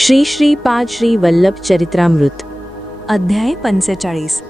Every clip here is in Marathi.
श्री श्री पाद श्री वल्लभ चरित्रामृत. अध्याय पंचेचाळीस.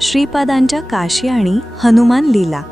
श्रीपादांच्या काशी आणि हनुमान लीला.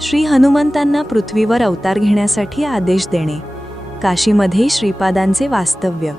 श्री हनुमंतांना पृथ्वीवर अवतार घेण्यासाठी आदेश देणे. काशीमध्ये श्रीपादांचे वास्तव्य.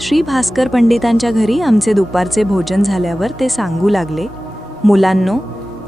श्री भास्कर पंडितांच्या घरी आमचे दुपारचे भोजन झाल्यावर ते सांगू लागले मुलांनो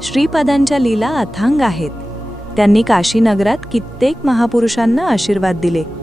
श्रीपादांच्या लीला अथांग आहेत. त्यांनी काशीनगरात कित्येक महापुरुषांना आशीर्वाद दिले.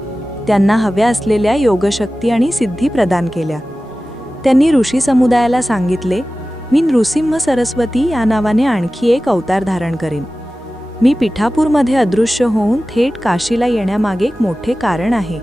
त्यांना हव्या असलेल्या योगशक्ती आणि सिद्धी प्रदान केल्या. त्यांनी ऋषी समुदायाला सांगितले मी नृसिंह सरस्वती या नावाने आणखी एक अवतार धारण करेन. मी पिठापूरमध्ये अदृश्य होऊन थेट काशीला येण्यामागे एक मोठे कारण आहे.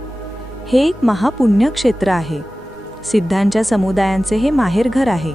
हे एक महापुण्य क्षेत्र आहे. सिद्धांच्या समुदायांचे हे माहेरघर आहे.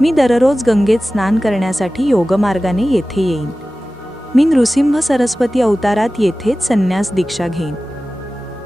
मी दररोज गंगेत स्नान करण्यासाठी योगमार्गाने येथे येईन. मी नृसिंह सरस्वती अवतारात येथेच संन्यास दीक्षा घेईन.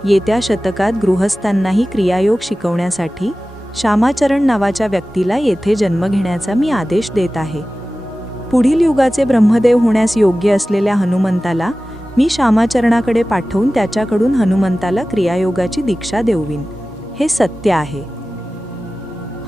येत्या शतकात गृहस्थांनाही क्रियायोग शिकवण्यासाठी श्यामाचरण नावाच्या व्यक्तीला येथे जन्म घेण्याचा मी आदेश देत आहे. पुढील युगाचे ब्रह्मदेव होण्यास योग्य असलेल्या हनुमंताला मी श्यामाचरणाकडे पाठवून त्याच्याकडून हनुमंताला क्रियायोगाची दीक्षा देऊवीन. हे सत्य आहे.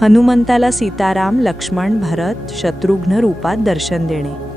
हनुमंताला सीताराम लक्ष्मण भरत शत्रुघ्न रूपात दर्शन देणे.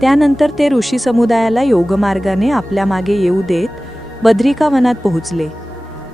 त्यानंतर ते ऋषी समुदायाला योगमार्गाने आपल्या मागे येऊ देत बद्रिका वनात पोहोचले.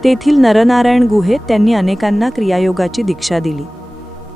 तेथील नरनारायण गुहेत त्यांनी अनेकांना क्रियायोगाची दीक्षा दिली.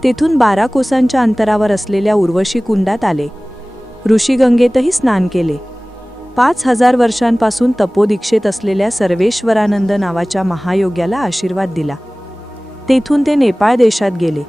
तेथून बारा कोसांच्या अंतरावर असलेल्या उर्वशी कुंडात आले. ऋषीगंगेतही स्नान केले. पाच हजार वर्षांपासून तपोदीक्षेत असलेल्या सर्वेश्वरानंद नावाच्या महायोग्याला आशीर्वाद दिला. तेथून ते नेपाळ देशात गेले.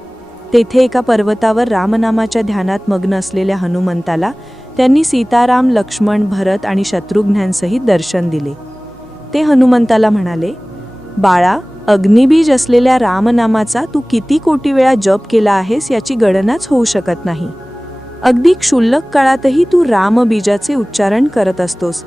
तेथे एका पर्वतावर रामनामाच्या ध्यानात मग्न असलेल्या हनुमंताला त्यांनी सीताराम लक्ष्मण भरत आणि शत्रुघ्नांसहित दर्शन दिले. ते हनुमंताला म्हणाले बाळा अग्निबीज असलेल्या रामनामाचा तू किती कोटी वेळा जप केला आहेस याची गणनाच होऊ शकत नाही. अगदी क्षुल्लक काळातही तू रामबीजाचे उच्चारण करत असतोस.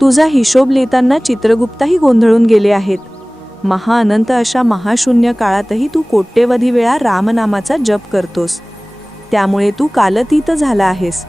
तुझा हिशोब लिहिताना चित्रगुप्ताही गोंधळून गेले आहेत. महाअनंत अशा महाशून्य काळातही तू कोट्यवधी वेळा रामनामाचा जप करतोस. त्यामुळे तू कालतीत झाला आहेस.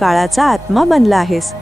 काळाचा आत्मा बनला आहेस.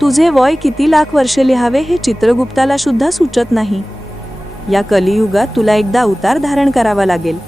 तुझे वय किती लाख वर्षे लिहावे हे चित्रगुप्ताला सुद्धा सुचत नाही. या कलियुगात तुला एकदा अवतार धारण करावा लागेल.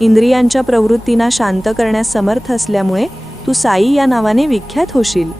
इंद्रियांच्या प्रवृत्तींना शांत करण्यास समर्थ असल्यामुळे तू साई या नावाने विख्यात होशील.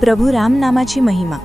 प्रभू राम नामाची महिमा.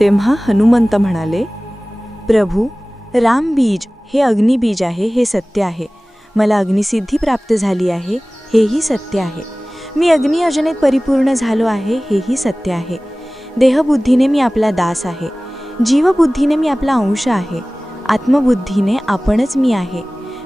तेव्हा हनुमंत म्हणाले प्रभू राम बीज हे अग्निबीज आहे हे सत्य आहे. मला अग्निसिद्धी प्राप्त झाली आहे हेही सत्य आहे. मी अग्नियोजनेत परिपूर्ण झालो आहे हेही सत्य आहे. देहबुद्धीने मी आपला दास आहे. जीवबुद्धीने मी आपला अंश आहे. आत्मबुद्धीने आपणच मी आहे.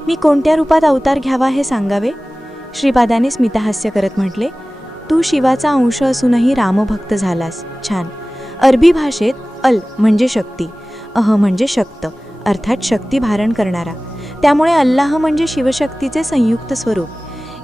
मी कोणत्या रूपात अवतार घ्यावा हे सांगावे? श्रीपादाने स्मितहास्य करत म्हटले तू शिवाचा अंश असूनही रामभक्त झालास. छान. अरबी भाषेत अल म्हणजे शक्ती अह म्हणजे शक्त अर्थात शक्ती भारण करणारा. त्यामुळे अल्लाह म्हणजे शिवशक्तीचे संयुक्त स्वरूप.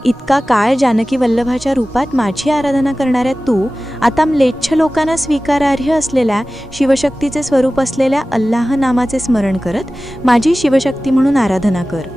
इतका काळ जानकी वल्लभाच्या रूपात माझी आराधना करणाऱ्या तू आता म्लेच्छ लोकांना स्वीकारार्ह असलेल्या शिवशक्तीचे स्वरूप असलेल्या अल्लाह नामाचे स्मरण करत माझी शिवशक्ती म्हणून आराधना कर.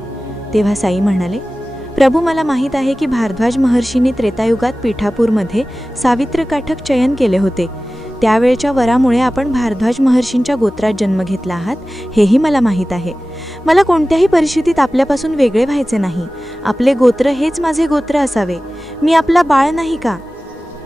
तेव्हा साई म्हणाले प्रभू मला माहीत आहे की भारद्वाज महर्षींनी त्रेतायुगात पिठापूरमध्ये सावित्र काठक चयन केले होते. त्यावेळच्या वरामुळे आपण भारद्वाज महर्षींच्या गोत्रात जन्म घेतला आहात हेही मला माहीत आहे. मला कोणत्याही परिस्थितीत आपल्यापासून वेगळे व्हायचे नाही. आपले गोत्र हेच माझे गोत्र असावे. मी आपला बाळ नाही का?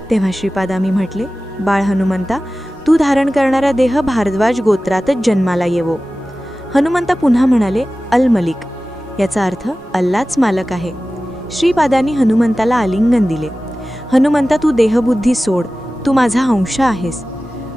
तेव्हा श्रीपादा मी म्हटले बाळ हनुमंता तू धारण करणारा देह भारद्वाज गोत्रातच जन्माला येवो. हनुमंता पुन्हा म्हणाले अल मलिक याचा अर्थ अल्लाच मालक आहे. श्रीपादांनी हनुमंताला आलिंगन दिले. हनुमंता तू देहबुद्धी सोड. तू माझा अंश आहेस.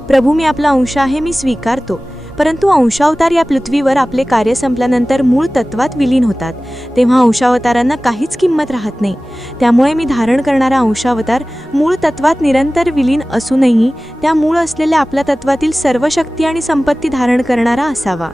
प्रभू मी आपला अंश आहे मी स्वीकारतो. परंतु अंशावतार या पृथ्वीवर आपले कार्य संपल्यानंतर मूळ तत्वात विलीन होतात. तेव्हा अंशावतारांना काहीच किंमत राहत नाही. त्यामुळे मी धारण करणारा अंशावतार मूळ तत्वात निरंतर विलीन असूनही त्या मूळ असलेल्या आपल्या तत्वातील सर्व शक्ती आणि संपत्ती धारण करणारा असावा.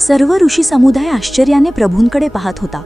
सर्व ऋषी समुदाय आश्चर्याने प्रभूंकडे पाहत होता.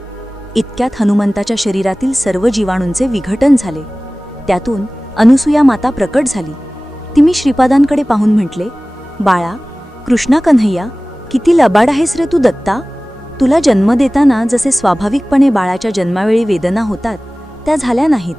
इतक्यात हनुमंताच्या शरीरातील सर्व जीवाणूंचे विघटन झाले. त्यातून अनुसूया माता प्रकट झाली. ती मी श्रीपादांकडे पाहून म्हटले बाळा कृष्णा कन्हैया किती लबाड आहेस रे तू दत्ता? तुला जन्म देताना जसे स्वाभाविकपणे बाळाच्या जन्मावेळी वेदना होतात त्या झाल्या नाहीत.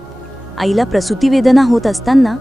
आईला प्रसूती वेदना होत असताना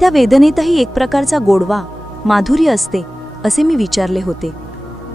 त्या वेदनेतही एक प्रकारचा गोडवा माधुर्य असते असे मी विचारले होते.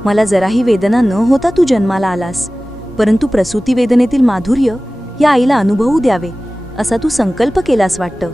मला जराही वेदना न होता तू जन्माला आलास परंतु प्रसूती वेदनेतील माधुर्य या आईला अनुभवू द्यावे असा तू संकल्प केलास वाटतं?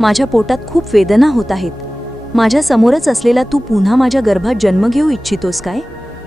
माझ्या पोटात खूप वेदना होत आहेत. माझ्या समोरच असलेला तू पुन्हा माझ्या गर्भात जन्म घेऊ इच्छितोस काय?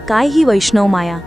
काय ही वैष्णव माया?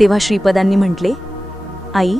तेव्हा श्रीपदांनी म्हटले आई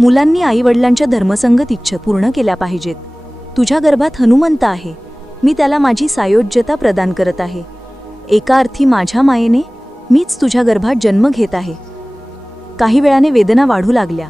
मुलांनी आईवडिलांच्या धर्मसंगत इच्छा पूर्ण केल्या पाहिजेत. तुझ्या गर्भात हनुमंत आहे. मी त्याला माझी सायोज्यता प्रदान करत आहे. एका अर्थी माझ्या मायेने मीच तुझ्या गर्भात जन्म घेत आहे. काही वेळाने वेदना वाढू लागल्या.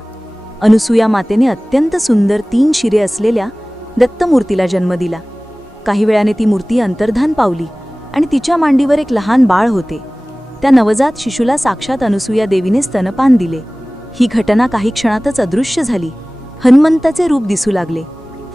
अनुसूया मातेने अत्यंत सुंदर तीन शिरे असलेल्या दत्तमूर्तीला जन्म दिला. काही वेळाने ती मूर्ती अंतर्धान पावली आणि तिच्या मांडीवर एक लहान बाळ होते. त्या नवजात शिशूला साक्षात अनुसूया देवीने स्तनपान दिले. ही घटना काही क्षणातच अदृश्य झाली. हनुमंताचे रूप दिसू लागले.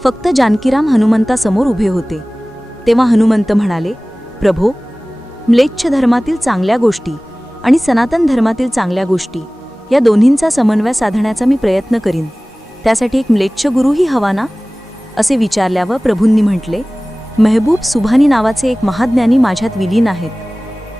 फक्त जानकीराम हनुमंतासमोर उभे होते. तेव्हा हनुमंत म्हणाले प्रभो म्लेच्छ धर्मातील चांगल्या गोष्टी आणि सनातन धर्मातील चांगल्या गोष्टी या दोन्हींचा समन्वय साधण्याचा मी प्रयत्न करीन. त्यासाठी एक म्लेच्छ गुरुही हवा ना? असे विचारल्यावर प्रभूंनी म्हटले मेहबूब सुभानी नावाचे एक महाज्ञानी माझ्यात विलीन आहेत.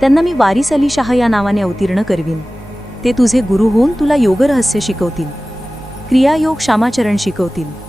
त्यांना मी वारिस अली शाह या नावाने अवतीर्ण करवीन. ते तुझे गुरु होऊन तुला योगरहस्य शिकवतील. क्रियायोग श्यामाचरण शिकवतील.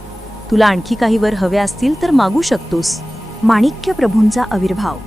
तुला आणखी काही वर हवे असतील तर मागू शकतोस. माणिक्य प्रभूंचा आविर्भाव.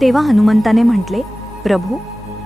तेव्हा हनुमंताने म्हटले प्रभू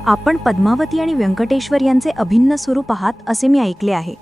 आपण पद्मावती आणि व्यंकटेश्वर यांचे अभिन्न स्वरूप आहात असे मी ऐकले आहे.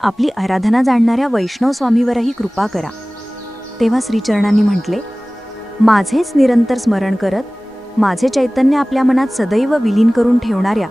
आपली आराधना जाणणाऱ्या वैष्णव स्वामीवरही कृपा करा. तेव्हा श्रीचरणांनी म्हटले माझेच निरंतर स्मरण करत माझे चैतन्य आपल्या मनात सदैव विलीन करून ठेवणाऱ्या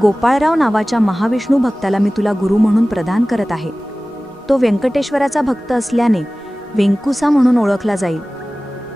गोपाळराव नावाच्या महाविष्णू भक्ताला मी तुला गुरु म्हणून प्रदान करत आहे. तो व्यंकटेश्वराचा भक्त असल्याने वेंकुसा म्हणून ओळखला जाईल.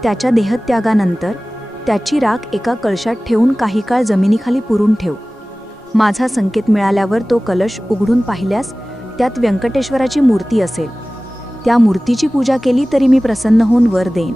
त्याच्या देहत्यागानंतर त्याची राख एका कळशात ठेवून काही काळ जमिनीखाली पुरून ठेव. माझा संकेत मिळाल्यावर तो कलश उघडून पाहिल्यास त्यात व्यंकटेश्वराची मूर्ती असेल. त्या मूर्तीची पूजा केली तरी मी प्रसन्न होऊन वर देईन.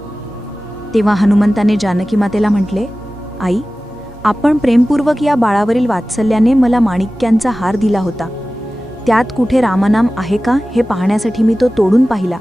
तेव्हा हनुमंताने जानकी मातेला म्हटले आई आपण प्रेमपूर्वक या बाळावरील वात्सल्याने मला माणिक्यांचा हार दिला होता. त्यात कुठे रामनाम आहे का हे पाहण्यासाठी मी तो तोडून पाहिला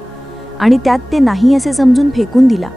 आणि त्यात ते नाही असे समजून फेकून दिला.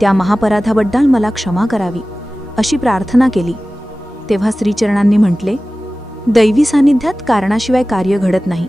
त्या महापराधाबद्दल मला क्षमा करावी अशी प्रार्थना केली. तेव्हा श्रीचरणांनी म्हटले दैवी सानिध्यात कारणाशिवाय कार्य घडत नाही.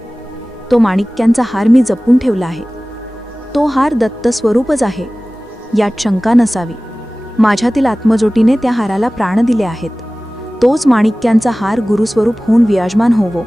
तो माणिक्यांचा हार मी जपून ठेवला आहे. तो हार दत्त स्वरूपच आहे. यात शंका नसावी. माझ्यातील आत्मजोटीने त्या हाराला प्राण दिले आहेत. तोच माणिक्यांचा हार गुरुस्वरूप होऊन विराजमान होवो.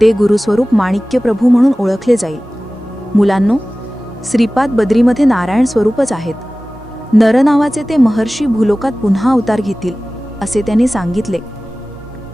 ते गुरुस्वरूप माणिक्य प्रभू म्हणून ओळखले जाईल. मुलांनो श्रीपाद बद्रीमध्ये नारायण स्वरूपच आहेत. नर नावाचे ते महर्षी भूलोकात पुन्हा अवतार घेतील असे त्यांनी सांगितले.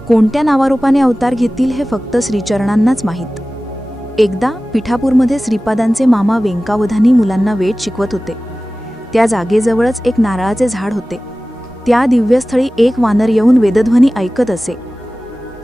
कोणत्या नावारूपाने अवतार घेतील हे फक्त श्रीचरणांनाच माहीत. एकदा पिठापूरमध्ये श्रीपादांचे मामा वेंकावधानी मुलांना वेद शिकवत होते. त्या जागेजवळच एक नारळाचे झाड होते. त्या दिव्यस्थळी एक वानर येऊन वेदध्वनी ऐकत असे.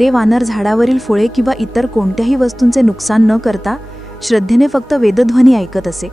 ते वानर झाडावरील फुळे किंवा इतर कोणत्याही वस्तूंचे नुकसान न करता श्रद्धेने फक्त वेदध्वनी ऐकत असे.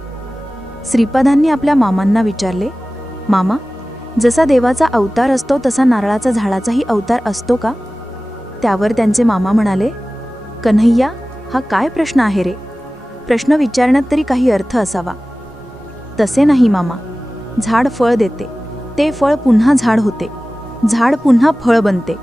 श्रीपादांनी आपल्या मामांना विचारले मामा जसा देवाचा अवतार असतो तसा नारळाचा झाडाचाही अवतार असतो का? त्यावर त्यांचे मामा म्हणाले कन्हैया हा काय प्रश्न आहे रे? प्रश्न विचारण्यात तरी काही अर्थ असावा. तसे नाही मामा. झाड फळ देते. ते फळ पुन्हा झाड होते. झाड पुन्हा फळ बनते.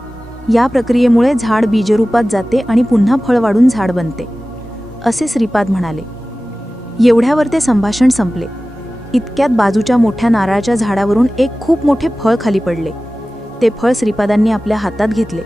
या प्रक्रियेमुळे झाड बीजरूपात जाते आणि पुन्हा फळ वाढून झाड बनते. असे श्रीपाद म्हणाले. एवढ्यावर ते संभाषण संपले. इतक्यात बाजूच्या मोठ्या नारळाच्या झाडावरून एक खूप मोठे फळ खाली पडले. ते फळ श्रीपादांनी आपल्या हातात घेतले.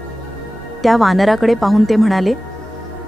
त्या वानराकडे पाहून ते म्हणाले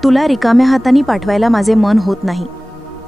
तुला रिकाम्या हाताने पाठवायला माझे मन होत नाही.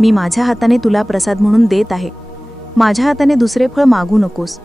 मी माझ्या हाताने तुला प्रसाद म्हणून देत आहे. माझ्या हाताने दुसरे फळ मागू नकोस.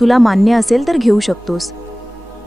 तुला मान्य असेल तर घेऊ शकतोस.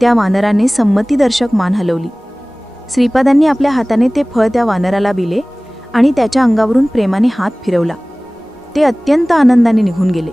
त्या वानराने संमतीदर्शक मान हलवली. श्रीपादांनी आपल्या हाताने ते फळ त्या वानराला दिले आणि त्याच्या अंगावरून प्रेमाने हात फिरवला. ते अत्यंत आनंदाने निघून गेले.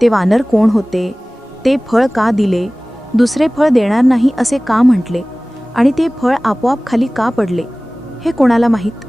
ते वानर कोण होते? ते फळ का दिले? दुसरे फळ देणार नाही असे का म्हटले? आणि ते फळ आपोआप खाली का पडले? हे कोणाला माहीत?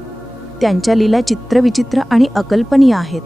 त्यांच्या लीला चित्रविचित्र आणि अकल्पनीय आहेत.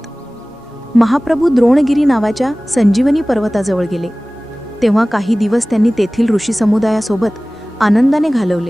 महाप्रभू द्रोणगिरी नावाच्या संजीवनी पर्वताजवळ गेले. तेव्हा काही दिवस त्यांनी तेथील ऋषी समुदायासोबत आनंदाने घालवले.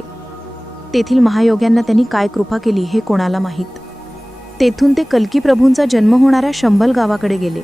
तेथील महायोग्यांना त्यांनी काय कृपा केली हे कोणाला माहीत? तेथून ते कल्की प्रभूंचा जन्म होणाऱ्या शंभल गावाकडे गेले.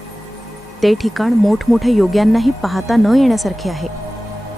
ते ठिकाण मोठमोठ्या योग्यांनाही पाहता न येण्यासारखे आहे.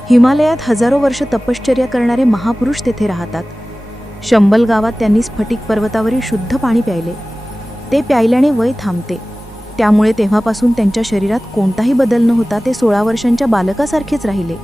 हिमालयात हजारो वर्ष तपश्चर्या करणारे महापुरुष तेथे राहतात. शंबल गावात त्यांनी स्फटिक पर्वतावरील शुद्ध पाणी प्यायले. ते प्यायल्याने वय थांबते. त्यामुळे तेव्हापासून त्यांच्या शरीरात कोणताही बदल न होता ते सोळा वर्षांच्या बालकासारखेच राहिले.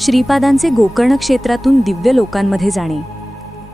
श्रीपादांचे गोकर्ण क्षेत्रातून दिव्य लोकांमध्ये जाणे.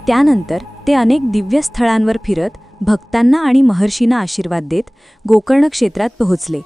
त्यानंतर ते अनेक दिव्य स्थळांवर फिरत भक्तांना आणि महर्षींना आशीर्वाद देत गोकर्ण क्षेत्रात पोहोचले.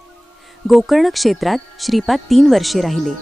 गोकर्ण क्षेत्रात श्रीपाद तीन वर्षे राहिले.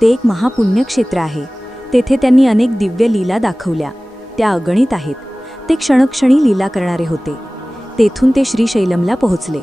ते एक महापुण्य क्षेत्र आहे. तेथे त्यांनी अनेक दिव्य लीला दाखवल्या. त्या अगणित आहेत. ते क्षणक्षणी लीला करणारे होते. तेथून ते श्रीशैलमला पोहोचले.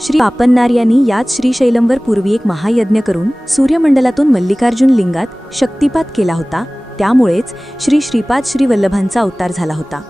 श्री पापन्नार यांनी याच श्रीशैलमवर पूर्वी एक महायज्ञ करून सूर्यमंडलातून मल्लिकार्जुन लिंगात शक्तिपात केला होता. त्यामुळेच श्री श्रीपाद श्री वल्लभांचा अवतार झाला होता.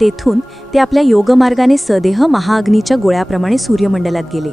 तेथून ते आपल्या योगमार्गाने सदेह महाअग्नीच्या गोळ्याप्रमाणे सूर्यमंडलात गेले.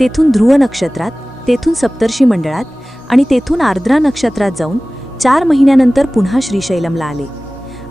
तेथून ध्रुव नक्षत्रात तेथून सप्तर्षी मंडळात आणि तेथून आर्द्रा नक्षत्रात जाऊन चार महिन्यानंतर पुन्हा श्रीशैलमला आले.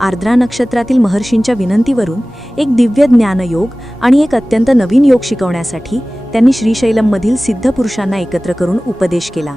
आर्द्रा नक्षत्रातील महर्षींच्या विनंतीवरून एक दिव्य ज्ञानयोग आणि एक अत्यंत नवीन योग शिकवण्यासाठी त्यांनी श्रीशैलममधील सिद्धपुरुषांना एकत्र करून उपदेश केला.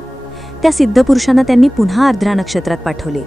त्या सिद्धपुरुषांना त्यांनी पुन्हा आर्द्रा नक्षत्रात पाठवले.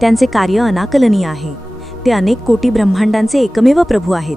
त्यांचे कार्य अनाकलनीय आहे. ते अनेक कोटी ब्रह्मांडांचे एकमेव प्रभू आहेत.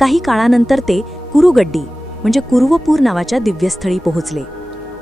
काही काळानंतर ते कुरुगड्डी म्हणजे कुर्वपूर नावाच्या दिव्यस्थळी पोहोचले.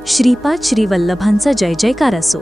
श्रीपाद श्रीवल्लभांचा जय जयकार असो.